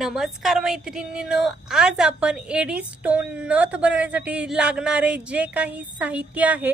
नमस्कार मैत्रिणींनो आज आपण एडी स्टोन नथ बनवण्यासाठी लागणारे जे काही साहित्य आहे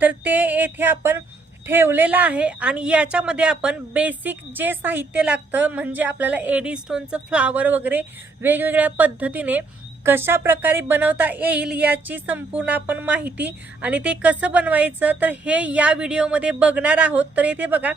तर ते येथे आपण ठेवलेलं आहे आणि याच्यामध्ये आपण बेसिक जे साहित्य लागतं म्हणजे आपल्याला एडी स्टोनचं फ्लावर वगैरे वेगवेगळ्या पद्धतीने कशा प्रकारे बनवता येईल याची संपूर्ण आपण माहिती आणि ते कसं बनवायचं तर हे या व्हिडिओमध्ये बघणार आहोत. तर येथे बघा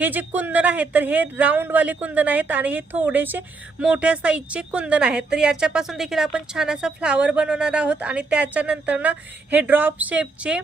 हे जे कुंदन आहेत तर हे राऊंडवाले कुंदन आहेत आणि हे थोडेसे मोठ्या साईजचे कुंदन आहेत. तर याच्यापासून देखील आपण छान असा फ्लावर बनवणार आहोत आणि त्याच्यानंतर ना हे ड्रॉप शेपचे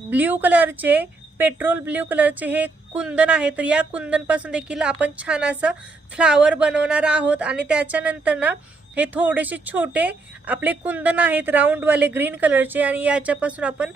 ब्ल्यू कलरचे पेट्रोल ब्ल्यू कलरचे हे कुंदन आहे. तर या कुंदनपासून देखील आपण छान असं फ्लावर बनवणार आहोत आणि त्याच्यानंतर ना हे थोडेसे छोटे आपले कुंदन आहेत राऊंडवाले ग्रीन कलरचे आणि याच्यापासून आपण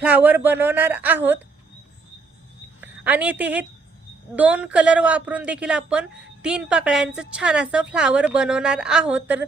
फ्लावर बनवणार आहोत. आणि इथे हे दोन कलर वापरून देखील आपण तीन पाकळ्यांचं छान असं फ्लावर बनवणार आहोत. तर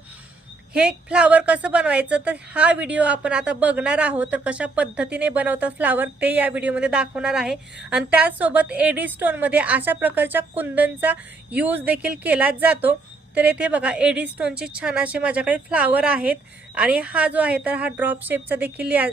हे फ्लावर कसं बनवायचं? तर हा व्हिडिओ आपण आता बघणार आहोत. तर कशा पद्धतीने बनवतात फ्लावर ते या व्हिडिओमध्ये दाखवणार आहे. आणि त्याचसोबत एडी स्टोनमध्ये अशा प्रकारच्या कुंदनचा यूज देखील केला जातो. तर येथे बघा एडी स्टोनचे छान असे माझ्याकडे फ्लावर आहेत. आणि हा जो आहे तर हा ड्रॉप शेपचा देखील या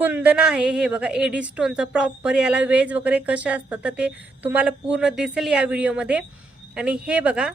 कुंदन आहे हे बघा एडी स्टोनचं प्रॉपर याला वेज वगैरे कसे असतात तर ते तुम्हाला पूर्ण दिसेल या व्हिडिओमध्ये आणि हे बघा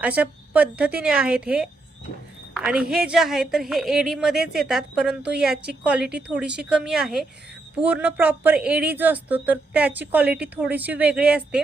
अशा पद्धतीने आहेत हे. आणि हे जे आहे तर हे एडीमध्येच येतात परंतु याची क्वालिटी थोडीशी कमी आहे. पूर्ण प्रॉपर एडी जो असतो तर त्याची क्वालिटी थोडीशी वेगळी असते.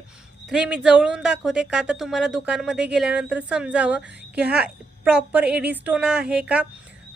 तर हे मी जवळून दाखवते का तर तुम्हाला दुकानमध्ये गेल्यानंतर समजावं की हा प्रॉपर एडी स्टोन आहे का?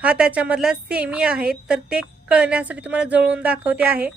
हा त्याच्यामधला सेमी आहे तर ते कळण्यासाठी तुम्हाला जवळून दाखवते आहे.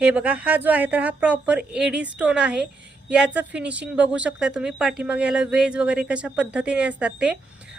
हे बघा हा जो आहे तर हा प्रॉपर एडी स्टोन आहे. याचं फिनिशिंग बघू शकता तुम्ही. पाठीमागे याला वेज वगैरे कशा पद्धतीने असतात ते.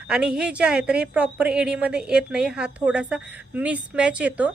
आणि हे जे आहे तर हे प्रॉपर एडीमध्ये येत नाही. हा थोडासा मिसमॅच येतो.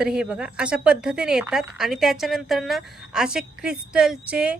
तर हे बघा अशा पद्धतीने येतात. आणि त्याच्यानंतर ना असे क्रिस्टलचे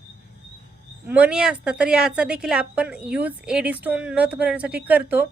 मणी असतात तर याचा देखील आपण यूज एडी स्टोन नथ भरण्यासाठी करतो.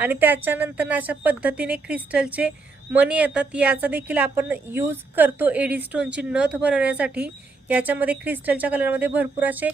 आणि त्याच्यानंतर अशा पद्धतीने क्रिस्टलचे मणी येतात. याचा देखील आपण यूज करतो. एडीस्टोनची नथ बनवण्यासाठी याच्यामध्ये क्रिस्टलच्या कलरमध्ये भरपूर असे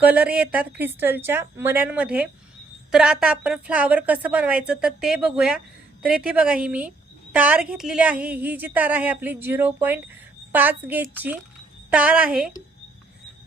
कलर येतात क्रिस्टलच्या मण्यांमध्ये. तर आता आपण फ्लावर कसं बनवायचं तर ते बघूया. तर येथे बघा ही मी तार घेतलेली आहे. ही जी तार आहे आपली झिरो पॉईंट पाच गेजची तार आहे.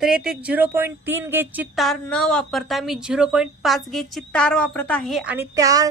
तर येथे झिरो पॉईंट तीन गेजची तार न वापरता मी झिरो पॉईंट पाच गेजची तार वापरत आहे आणि त्या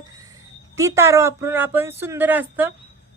ती तार वापरून आपण सुंदर असतं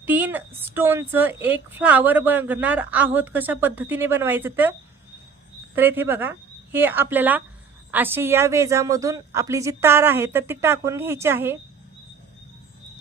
तीन स्टोनचं एक फ्लावर बनणार आहोत. कशा पद्धतीने बनवायचं तर? तर येथे बघा हे आपल्याला असे या वेजामधून आपली जी तार आहे तर ती टाकून घ्यायची आहे.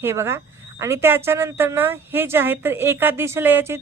हे बघा आणि त्याच्यानंतर ना हे जे आहे तर एका दिशेला याचे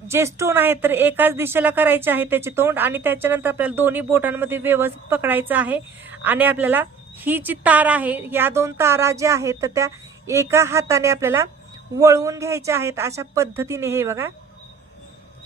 जे स्टोन आहे तर एकाच दिशेला करायचे आहे त्याचे तोंड आणि त्याच्यानंतर आपल्याला दोन्ही बोटांमध्ये व्यवस्थित पकडायचं आहे. आणि आपल्याला ही जी तार आहे या दोन तारा ज्या आहेत तर त्या एका हाताने आपल्याला वळवून घ्यायच्या आहेत अशा पद्धतीने हे बघा.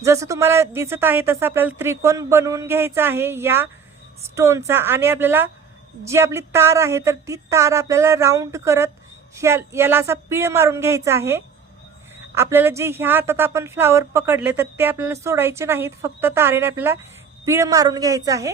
जसं तुम्हाला दिसत आहे तसं आपल्याला त्रिकोण बनवून घ्यायचं आहे या स्टोनचा आणि आपल्याला जी आपली तार आहे तर ती तार आपल्याला राऊंड करत ह्या याला असा पीळ मारून घ्यायचा आहे. आपल्याला जे ह्या हातात आपण फ्लावर पकडले तर ते आपल्याला सोडायचे नाहीत. फक्त तारेने आपल्याला पीळ मारून घ्यायचं आहे.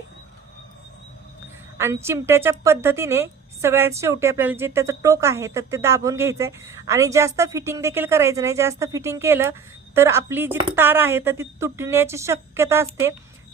आणि चिमट्याच्या पद्धतीने सगळ्यात शेवटी आपल्याला जे त्याचं टोक आहे तर ते दाबून घ्यायचं आहे. आणि जास्त फिटिंग देखील करायचं नाही. जास्त फिटिंग केलं तर आपली जी तार आहे तर ती तुटण्याची शक्यता असते.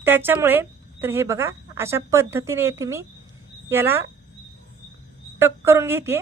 त्याच्यामुळे तर हे बघा अशा पद्धतीने येथे मी याला टक करून घेते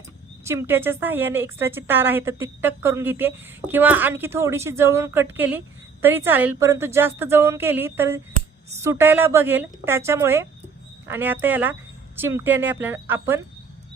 चिमट्याच्या सहाय्याने एक्स्ट्राची तार आहे तर ती टक करून घेते. किंवा आणखी थोडीशी जळून कट केली तरी चालेल परंतु जास्त जळून केली तर सुटायला बघेल. त्याच्यामुळे आणि आता याला चिमट्याने आपल्या आपण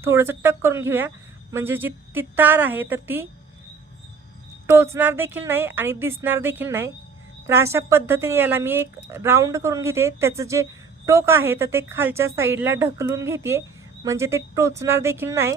थोडंसं टक करून घेऊया. म्हणजे जी ती तार आहे तर ती टोचणार देखील नाही आणि दिसणार देखील नाही. तर अशा पद्धतीने याला मी एक राऊंड करून घेते. त्याचं जे टोक आहे तर ते खालच्या साईडला ढकलून घेते. म्हणजे ते टोचणार देखील नाही.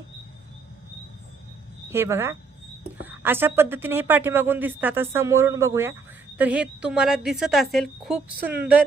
हे बघा. अशा पद्धतीने हे पाठीमागून दिसतं. आता समोरून बघूया. तर हे तुम्हाला दिसत असेल खूप सुंदर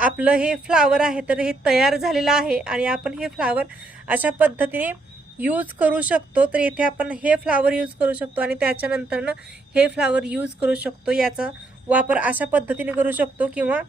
आपलं हे फ्लावर आहे. तर हे तयार झालेलं आहे आणि आपण हे फ्लावर अशा पद्धतीने यूज करू शकतो. तर येथे आपण हे फ्लावर यूज करू शकतो आणि त्याच्यानंतरनं हे फ्लावर यूज करू शकतो. याचा वापर अशा पद्धतीने करू शकतो किंवा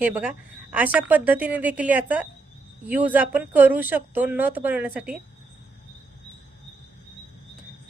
हे बघा. अशा पद्धतीने देखील याचा यूज आपण करू शकतो. नथ बनवण्यासाठी.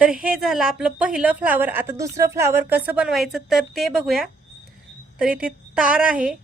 तर हे झालं आपलं पहिलं फ्लावर आता दुसरं फ्लावर कसं बनवायचं तर ते बघूया. तर इथे तार आहे.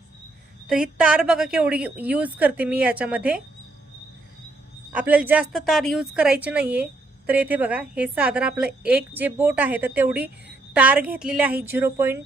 तर ही तार बघा केवढी यूज करते मी याच्यामध्ये. आपल्याला जास्त तार यूज करायची नाही आहे तर येथे बघा हे साधारण आपलं एक जे बोट आहे तर तेवढी तार घेतलेली आहे झिरो पॉईंट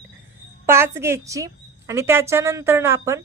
पाच गेजची आणि त्याच्यानंतरनं आपण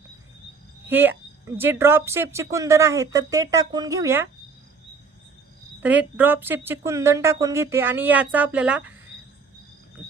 हे जे ड्रॉप शेपचे कुंदन आहे तर ते टाकून घेऊया. तर हे ड्रॉप शेपचे कुंदन टाकून घेते आणि याचा आपल्याला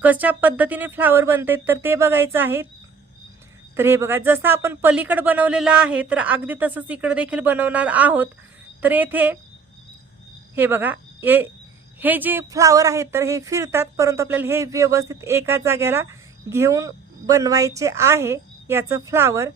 कशा पद्धतीने फ्लावर बनते तर ते बघायचं आहे. तर हे बघा जसं आपण पलीकडं बनवलेलं आहे तर अगदी तसंच इकडे देखील बनवणार आहोत. तर येथे हे बघा हे हे जे फ्लावर आहेत तर हे फिरतात परंतु आपल्याला हे व्यवस्थित एका जाग्याला घेऊन बनवायचे आहे याचं फ्लावर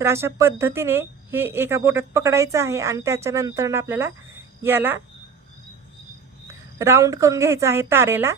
तर अशा पद्धतीने हे एका बोटात पकडायचं आहे आणि त्याच्यानंतर आपल्याला याला राऊंड करून घ्यायचं आहे तारेला.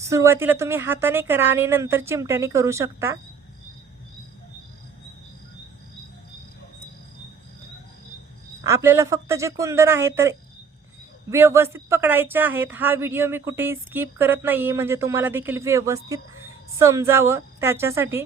सुरुवातीला तुम्ही हाताने करा आणि नंतर चिमट्याने करू शकता. आपल्याला फक्त जे कुंदन आहे तर व्यवस्थित पकडायचे आहेत. हा व्हिडिओ मी कुठेही स्किप करत नाही म्हणजे तुम्हाला देखील व्यवस्थित समजावं त्याच्यासाठी.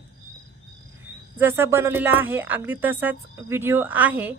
जसा बनवलेला आहे अगदी तसाच व्हिडिओ आहे.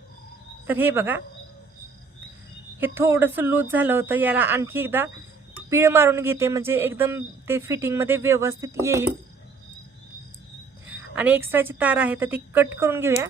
तर हे बघा. हे थोडंसं लूज झालं होतं. याला आणखी एकदा पीळ मारून घेते. म्हणजे एकदम ते फिटिंगमध्ये व्यवस्थित येईल. आणि एक्स्ट्राची तार आहे तर ती कट करून घेऊया.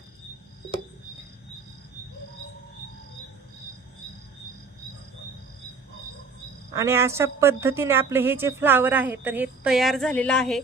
आणि अशा पद्धतीने आपले हे जे फ्लावर आहे तर हे तयार झालेलं आहे.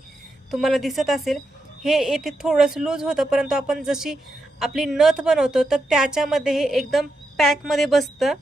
तुम्हाला दिसत असेल. हे येथे थोडंसं लूज होतं परंतु आपण जशी आपली नथ बनवतो तर त्याच्यामध्ये हे एकदम पॅकमध्ये बसतं.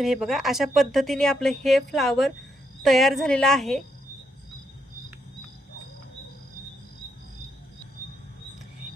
तर हे बघा अशा पद्धतीने आपलं हे फ्लावर तयार झालेलं आहे.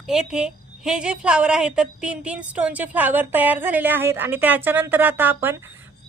येथे हे जे फ्लावर आहे तर तीन तीन स्टोनचे फ्लावर तयार झालेले आहेत आणि त्याच्यानंतर आता आपण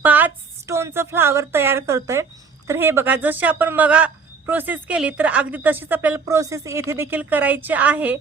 पाच स्टोनचं फ्लावर तयार करतोय. तर हे बघा जशी आपण मगा प्रोसेस केली तर अगदी तशीच आपल्याला प्रोसेस येथे देखील करायची आहे.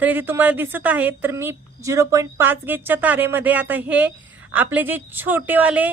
तर इथे तुम्हाला दिसत आहे तर मी झिरो पॉईंट पाच गेजच्या तारेमध्ये आता हे आपले जे छोटेवाले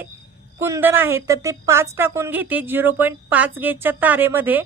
कुंदन आहेत तर ते पाच टाकून घेते झिरो पॉईंट पाच गेजच्या तारेमध्ये.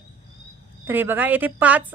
तर हे बघा येथे पाच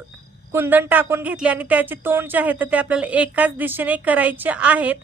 कुंदन टाकून घेतले आणि त्याचे तोंड जे आहे तर ते आपल्याला एकाच दिशेने करायचे आहेत.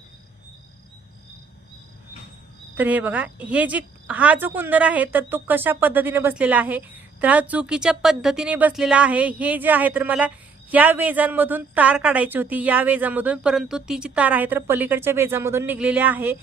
तर हे बघा हे जे हा जो कुंदन आहे तर तो कशा पद्धतीने बसलेला आहे? तर हा चुकीच्या पद्धतीने बसलेला आहे. हे जे आहे तर मला या वेजांमधून तार काढायची होती या वेजामधून परंतु ती जी तार आहे तर पलीकडच्या वेजामधून निघलेली आहे.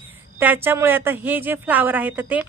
त्याच्यामुळे आता हे जे फ्लावर आहे तर ते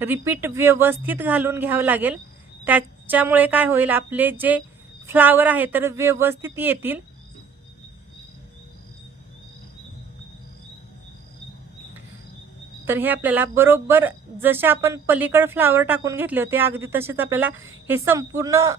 रिपीट व्यवस्थित घालून घ्यावं लागेल. त्याच्यामुळे काय होईल आपले जे फ्लावर आहे तर व्यवस्थित येतील. तर हे आपल्याला बरोबर जसे आपण पलीकड फ्लावर टाकून घेतले होते अगदी तसेच आपल्याला हे संपूर्ण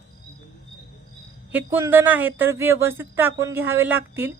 हे कुंदन आहे तर व्यवस्थित टाकून घ्यावे लागतील.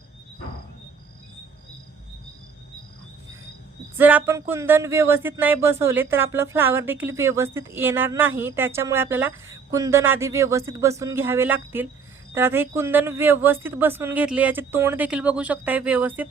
जर आपण कुंदन व्यवस्थित नाही बसवले तर आपलं फ्लावर देखील व्यवस्थित येणार नाही. त्याच्यामुळे आपल्याला कुंदन आधी व्यवस्थित बसून घ्यावे लागतील. तर आता हे कुंदन व्यवस्थित बसवून घेतले याचे तोंड देखील बघू शकताय. व्यवस्थित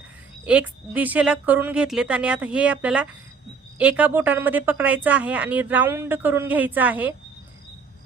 एक दिशेला करून घेतलेत आणि आता हे आपल्याला एका बोटांमध्ये पकडायचं आहे आणि राऊंड करून घ्यायचं आहे.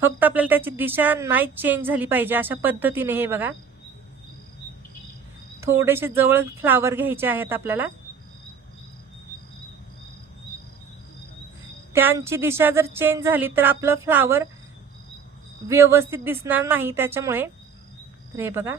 फक्त आपल्याला त्याची दिशा नाही चेंज झाली पाहिजे अशा पद्धतीने हे बघा. थोडेसे जवळ फ्लावर घ्यायचे आहेत आपल्याला. त्यांची दिशा जर चेंज झाली तर आपलं फ्लावर व्यवस्थित दिसणार नाही त्याच्यामुळे. तर हे बघा.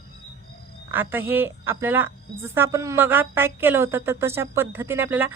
आता हे आपल्याला जसं आपण मगा पॅक केलं होतं तर तशा पद्धतीने आपल्याला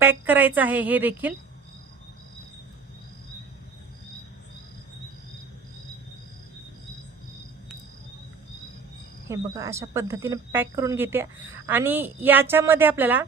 पॅक करायचं आहे हे देखील. हे बघा अशा पद्धतीने पॅक करून घेते. आणि याच्यामध्ये आपल्याला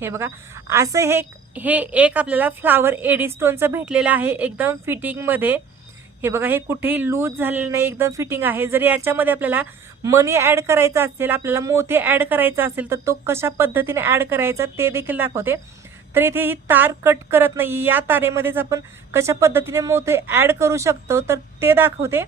हे बघा असं हे हे एक आपल्याला फ्लावर एडी स्टोनचं भेटलेलं आहे एकदम फिटिंगमध्ये हे बघा हे कुठेही लूज झालेलं नाही एकदम फिटिंग आहे. जर याच्यामध्ये आपल्याला मनी ॲड करायचा असेल आपल्याला मोती ॲड करायचा असेल तर तो कशा पद्धतीने ॲड करायचा ते देखील दाखवते. तर इथे ही तार कट करत नाही. या तारेमध्येच आपण कशा पद्धतीने मोते ॲड करू शकतो तर ते दाखवते.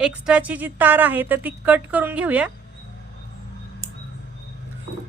एक्स्ट्राची जी तार आहे तर ती कट करून घेऊया.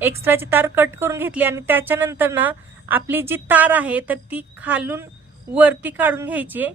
एक्स्ट्राची तार कट करून घेतली आणि त्याच्यानंतर ना आपली जी तार आहे तर ती खालून वरती काढून घ्यायची.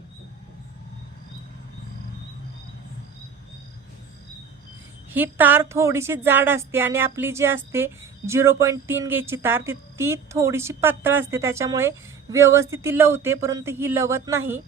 ही तार थोडीशी जाड असते आणि आपली जी असते झिरो पॉईंट तीन गेजची तार ती ती थोडीशी पातळ असते. त्याच्यामुळे व्यवस्थित ती लवते परंतु ही लवत नाही.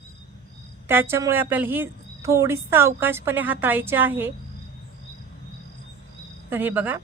त्याच्यामुळे आपल्याला ही थोडी सावकाशपणे हाताळायची आहे. तर हे बघा.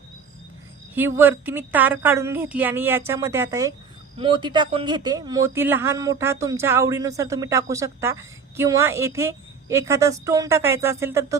ही वरती मी तार काढून घेतली आणि याच्यामध्ये आता एक मोती टाकून घेते. मोती लहान मोठा तुमच्या आवडीनुसार तुम्ही टाकू शकता. किंवा येथे एखादा स्टोन टाकायचा असेल तर तो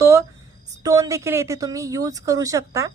तो स्टोन देखील येथे तुम्ही यूज करू शकता.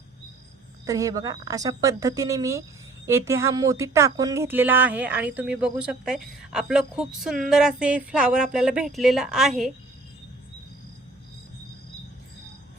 तर हे बघा अशा पद्धतीने मी येथे हा मोती टाकून घेतलेला आहे. आणि तुम्ही बघू शकताय आपलं खूप सुंदर असे फ्लावर आपल्याला भेटलेलं आहे.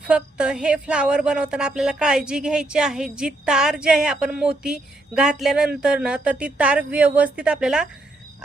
फक्त हे फ्लावर बनवताना आपल्याला काळजी घ्यायची आहे. जी तार जी आहे आपण मोती घातल्यानंतर ना तर ती तार व्यवस्थित आपल्याला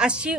अशी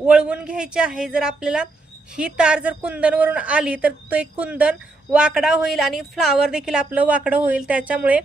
वळवून घ्यायची आहे. जर आपल्याला ही तार जर कुंदनवरून आली तर तो एक कुंदन वाकडा होईल आणि फ्लावर देखील आपलं वाकडं होईल. त्याच्यामुळे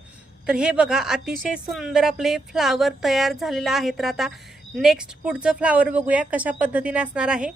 तर हे बघा अतिशय सुंदर आपले फ्लावर तयार झालेलं आहे तर आता नेक्स्ट पुढचं फ्लावर बघूया कशा पद्धतीने असणार आहे.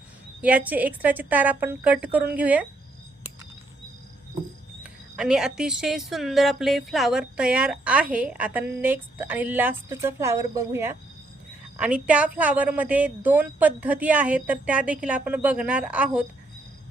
याची एक्स्ट्राची तार आपण कट करून घेऊया. आणि अतिशय सुंदर आपले फ्लावर तयार आहे. आता नेक्स्ट आणि लास्टचं फ्लावर बघूया. आणि त्या फ्लावरमध्ये दोन पद्धती आहेत तर त्या देखील आपण बघणार आहोत.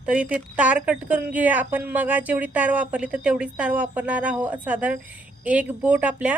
तर इथे तार कट करून घेऊया. आपण मगा जेवढी तार वापरली तर तेवढीच तार वापरणार आहोत. साधारण एक बोट आपल्या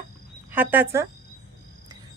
हाताचं.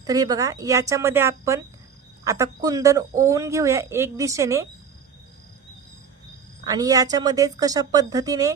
तर हे बघा याच्यामध्ये आपण आता कुंदन ओवून घेऊया एक दिशेने. आणि याच्यामध्येच कशा पद्धतीने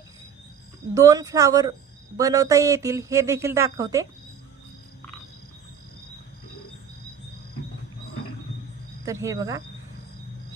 दोन फ्लावर बनवता येतील हे देखील दाखवते. तर हे बघा.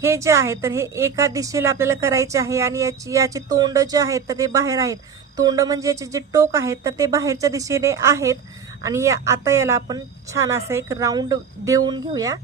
हे जे आहे तर हे एका दिशेला आपल्याला करायचे आहे आणि याची याचे तोंड जे आहेत तर ते बाहेर आहेत. तोंड म्हणजे याचे जे टोक आहेत तर ते बाहेरच्या दिशेने आहेत. आणि या आता याला आपण छान असं एक राऊंड देऊन घेऊया.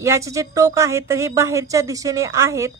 याचे जे टोक आहेत तर हे बाहेरच्या दिशेने आहेत.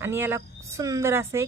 आणि याला सुंदर असे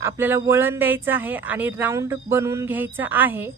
आपल्याला वळण द्यायचं आहे आणि राऊंड बनवून घ्यायचं आहे.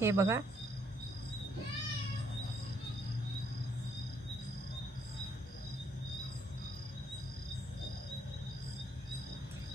हे बघा.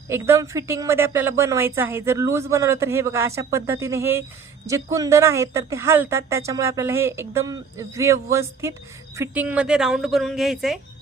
एकदम फिटिंगमध्ये आपल्याला बनवायचं आहे. जर लूज बनवलं तर हे बघा अशा पद्धतीने हे जे कुंदन आहेत तर ते हलतात. त्याच्यामुळे आपल्याला हे एकदम व्यवस्थित फिटिंगमध्ये राऊंड बनवून घ्यायचं आहे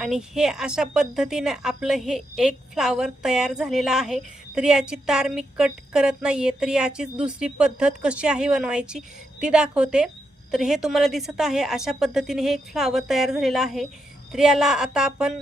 आणि हे अशा पद्धतीने आपलं हे एक फ्लावर तयार झालेलं आहे. तर याची तार मी कट करत नाही आहे तर याचीच दुसरी पद्धत कशी आहे बनवायची ती दाखवते. तर हे तुम्हाला दिसत आहे अशा पद्धतीने हे एक फ्लावर तयार झालेलं आहे. तर याला आता आपण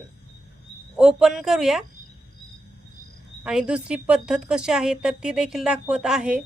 ओपन करूया. आणि दुसरी पद्धत कशी आहे तर ती देखील दाखवत आहे.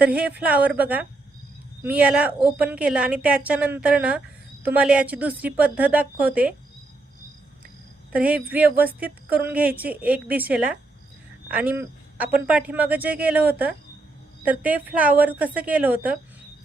तर हे फ्लावर बघा. मी याला ओपन केलं आणि त्याच्यानंतर ना तुम्हाला याची दुसरी पद्धत दाखवते. तर हे व्यवस्थित करून घ्यायची एक दिशेला. आणि आपण पाठीमागं जे केलं होतं तर ते फ्लावर कसं केलं होतं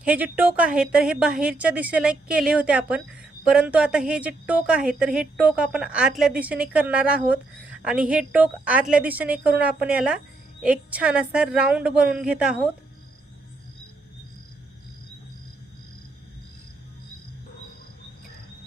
हे जे टोक आहे तर हे बाहेरच्या दिशेला केले होते आपण. परंतु आता हे जे टोक आहे तर हे टोक आपण आतल्या दिशेने करणार आहोत आणि हे टोक आतल्या दिशेने करून आपण याला एक छान असा राऊंड बनवून घेत आहोत.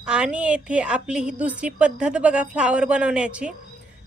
आणि येथे आपली ही दुसरी पद्धत बघा फ्लावर बनवण्याची.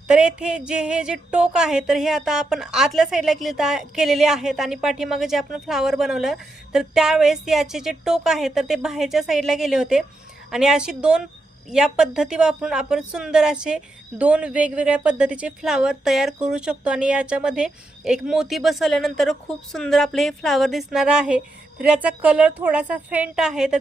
तर येथे जे हे जे टोक आहे तर हे आता आपण आतल्या साईडला केले केलेले आहेत आणि पाठीमागे जे आपण फ्लावर बनवलं तर त्यावेळेस याचे जे टोक आहे तर ते बाहेरच्या साईडला गेले होते. आणि अशी दोन या पद्धती वापरून आपण सुंदर असे दोन वेगवेगळ्या पद्धतीचे फ्लावर तयार करू शकतो. आणि याच्यामध्ये एक मोती बसवल्यानंतर खूप सुंदर आपले हे फ्लावर दिसणार आहे. तर याचा कलर थोडासा फेंट आहे तर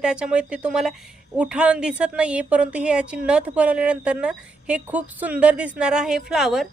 त्याच्यामुळे ते तुम्हाला उठाळून दिसत नाही आहे परंतु हे याची नथ बनवल्यानंतर ना हे खूप सुंदर दिसणार आहे फ्लावर.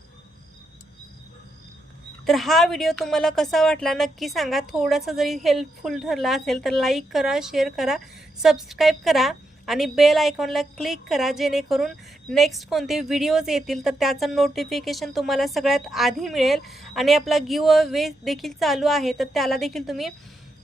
तर हा व्हिडिओ तुम्हाला कसा वाटला नक्की सांगा. थोडासा जरी हेल्पफुल ठरला असेल तर लाईक करा शेअर करा सबस्क्राईब करा. आणि बेल आयकॉनला क्लिक करा जेणेकरून नेक्स्ट कोणते व्हिडिओज येतील तर त्याचं नोटिफिकेशन तुम्हाला सगळ्यात आधी मिळेल. आणि आपला गिव अवे देखील चालू आहे तर त्याला देखील तुम्ही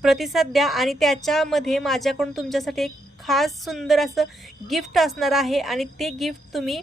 प्रतिसाद द्या. आणि त्याच्यामध्ये माझ्याकडून तुमच्यासाठी एक खास सुंदर असं गिफ्ट असणार आहे. आणि ते गिफ्ट तुम्ही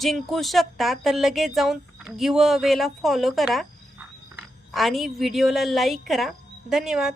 जिंकू शकता. तर लगेच जाऊन गिव अवेला फॉलो करा. आणि व्हिडिओला लाईक करा. धन्यवाद.